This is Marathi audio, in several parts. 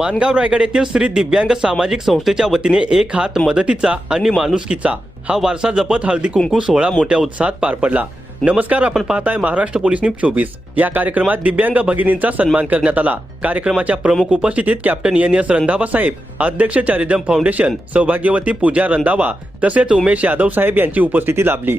मानगाव रायगड येथील श्री दिव्यांग सामाजिक संस्थेच्या वतीने एक हात मदतीचा आणि माणुसकीचा हा वारसा जपत हळदी कुंकू सोहळा मोठ्या उत्साहात पार पडला. नमस्कार आपण पाहताय महाराष्ट्र पोलीस न्यूज चोवीस. या कार्यक्रमात दिव्यांग भगिनींचा सन्मान करण्यात आला. कार्यक्रमाच्या प्रमुख उपस्थितीत captain N S Randhawa Sahib अध्यक्ष चारिदम फाउंडेशन सौभाग्यवती पूजा रंधावा तसेच उमेश यादव साहेब यांची उपस्थिती लाभली.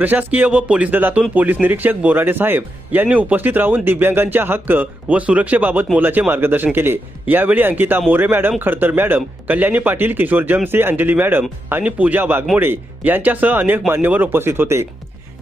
प्रशासकीय व पोलीस दलातून पोलीस निरीक्षक बोराडे साहेब यांनी उपस्थित राहून दिव्यांगांच्या हक्क व सुरक्षेबाबत मोलाचे मार्गदर्शन केले. यावेळी Ankita More madam Khadtar madam Kalyani Patil Kishor Jamse Anjali madam आणि पूजा वाघमोडे यांच्यासह अनेक मान्यवर उपस्थित होते.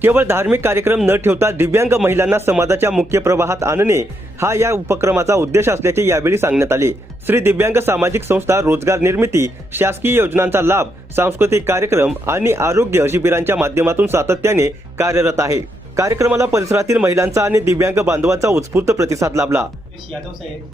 केवळ धार्मिक कार्यक्रम न ठेवता दिव्यांग महिलांना समाजाच्या मुख्य प्रवाहात आणणे हा या उपक्रमाचा उद्देश असल्याचे यावेळी सांगण्यात आले. श्री दिव्यांग सामाजिक संस्था रोजगार निर्मिती शासकीय योजनांचा लाभ सांस्कृतिक कार्यक्रम आणि आरोग्य शिबिरांच्या माध्यमातून सातत्याने कार्यरत आहे. कार्यक्रमाला परिसरातील महिलांचा आणि दिव्यांग बांधवांचा उत्स्फूर्त प्रतिसाद लाभला. यादव साहेब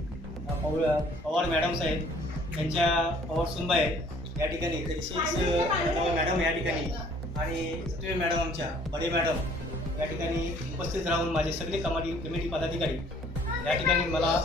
पवार मॅडम साहेब यांच्या पवार सुनबाई या ठिकाणी मॅडम या ठिकाणी. आणि सत्वे मॅडम आमच्या बडे मॅडम या ठिकाणी उपस्थित राहून माझे सगळे कमाडी कमिटी पदाधिकारी या ठिकाणी मला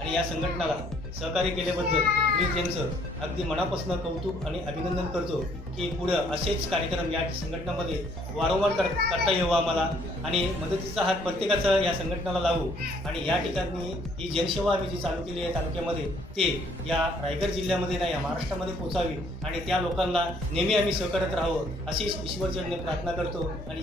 आणि या संघटनाला सहकार्य केल्याबद्दल मी त्यांचं अगदी मनापासून कौतुक आणि अभिनंदन करतो की पुढं असेच कार्यक्रम या संघटनामध्ये वारंवार कर करता यावं आम्हाला आणि मदतीचा हात प्रत्येकाचा या संघटनाला लावू. आणि या ठिकाणी ही जनसेवा आम्ही जी चालू केली आहे तालुक्यामध्ये ते या रायगड जिल्ह्यामध्ये नाही या महाराष्ट्रामध्ये पोचावी आणि त्या लोकांना नेहमी आम्ही सहकारत राहावं अशी ईश्वरचरणी प्रार्थना करतो आणि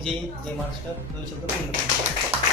जय जय महाराष्ट्र दोन शब्द पूर्ण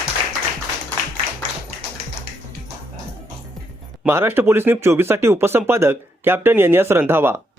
महाराष्ट्र पोलीस न्यूज चोवीससाठी उपसंपादक कॅप्टन एन एस रंधावा